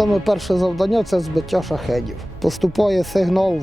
Саме перше завдання це збиття шахедів. Поступає сигнал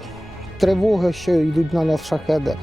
тривоги, що йдуть на нас шахеди.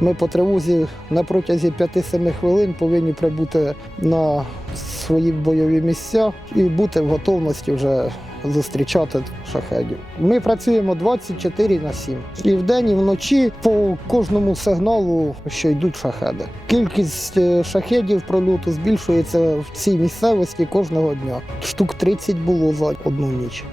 Ми по тривозі на протязі 5-7 хвилин повинні прибути на свої бойові місця і бути в готовності вже зустрічати шахедів. Ми працюємо 24 на 7. І вдень, і вночі по кожному сигналу, що йдуть шахеди. Кількість е, шахедів прольоту збільшується в цій місцевості кожного дня. Штук 30 було за одну ніч.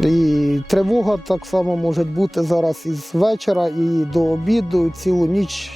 І тривога так само може бути зараз із вечора і до обіду цілу ніч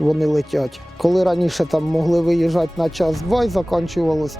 вони летять. Коли раніше там могли виїжджати на час-два і закінчувалось,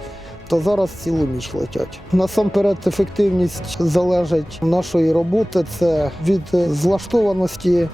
то зараз цілу ніч летять. Насамперед, ефективність залежить нашої роботи. Це від е, злаштованості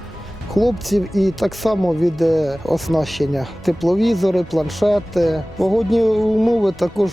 хлопців і так само від е, оснащення. Тепловізори, планшети. Погодні умови також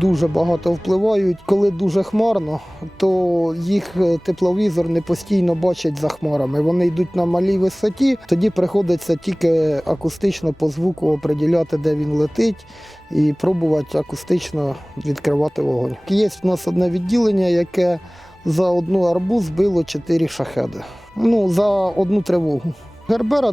дуже багато впливають. Коли дуже хмарно, то їх е, тепловізор не постійно бачить за хмарами. Вони йдуть на малій висоті, тоді приходиться тільки акустично по звуку оприділяти, де він летить. І пробувати акустично відкривати вогонь. Є в нас одне відділення, яке за одну арбуз збило 4 шахеди. Ну, за одну тривогу. Гербера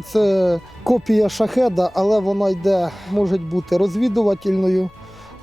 це копія шахеда, але вона йде, може бути розвідувальною,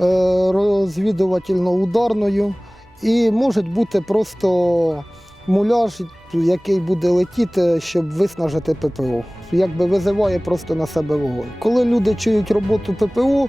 е, розвідувально-ударною і може бути просто муляж, який буде летіти, щоб виснажити ППО. Якби визиває просто на себе вогонь. Коли люди чують роботу ППО,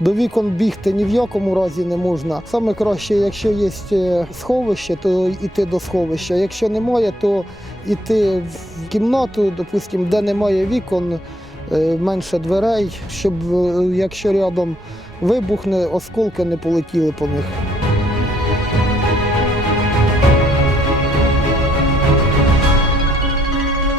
до вікон бігти ні в якому разі не можна. Саме краще, якщо є е, сховище, то йти до сховища. Якщо немає, то йти в кімнату, допустимо, де немає вікон, е, менше дверей, щоб е, якщо рядом вибухне, осколки не полетіли по них.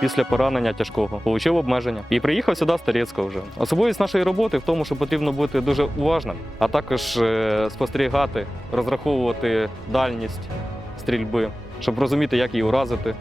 Після поранення тяжкого отримав обмеження і приїхав сюди з Торецька вже. Особливість нашої роботи в тому, що потрібно бути дуже уважним, а також е, спостерігати, розраховувати дальність стрільби, щоб розуміти, як її уразити.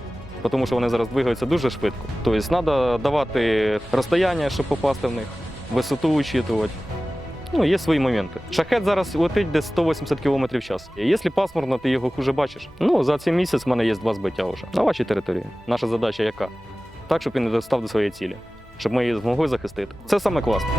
Тому що вони зараз двигаються дуже швидко. Тобто треба давати розстояння, щоб попасти в них, висоту учитувати. Ну, є свої моменти. Шахет зараз летить десь 180 км в час. Якщо пасмурно, ти його хуже бачиш. Ну, за цей місяць в мене є два збиття вже на вашій території. Наша задача яка? Так, щоб він не достав до своєї цілі, щоб ми її змогли захистити. Це саме класно.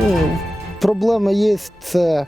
Ну, проблеми є це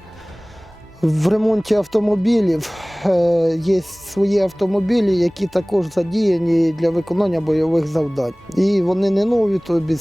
в ремонті автомобілів. Е, Є свої автомобілі, які також задіяні для виконання бойових завдань. І вони не нові, тобі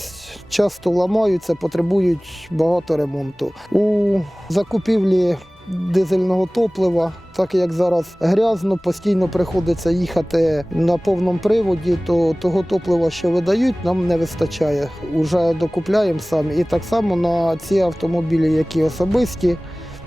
часто ламаються, потребують багато ремонту. У закупівлі дизельного топлива, так як зараз грязно, постійно приходиться їхати на повному приводі, то того топлива, що видають, нам не вистачає. Уже докупляємо самі. І так само на ці автомобілі, які особисті,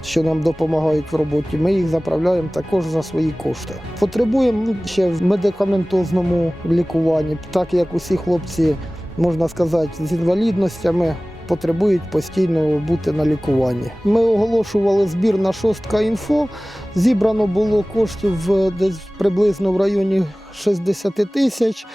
що нам допомагають в роботі, ми їх заправляємо також за свої кошти. Потребуємо ще в медикаментозному лікуванні, так як усі хлопці, можна сказати, з інвалідностями. Потребують постійно бути на лікуванні. Ми оголошували збір на шостка інфо. Зібрано було коштів десь приблизно в районі 60 тисяч.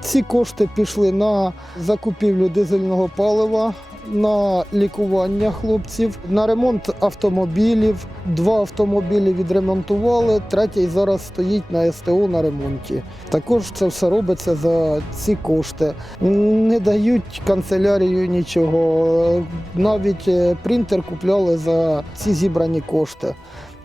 Ці кошти пішли на закупівлю дизельного палива, на лікування хлопців, на ремонт автомобілів. Два автомобілі відремонтували, третій зараз стоїть на СТО на ремонті. Також це все робиться за ці кошти. Не дають канцелярію нічого. Навіть е, принтер купляли за ці зібрані кошти.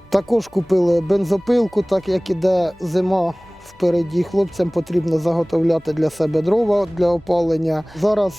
Також купили бензопилку, так як іде зима. Впереді хлопцям потрібно заготовляти для себе дрова для опалення. Зараз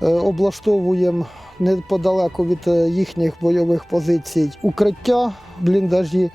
облаштовуємо неподалеку від е, їхніх бойових позицій укриття, бліндажі.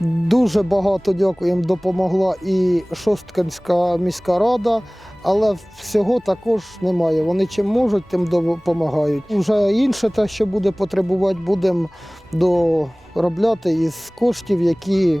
Дуже багато дякуємо, допомогла і Шосткинська міська рада, але всього також немає. Вони чим можуть, тим допомагають. Уже інше те, що буде потребувати, будемо доробляти із коштів, які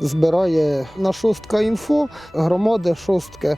збирає на шостка інфо громади Шостке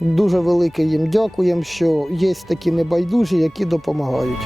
Дуже велике їм дякуємо, що є такі небайдужі, які допомагають.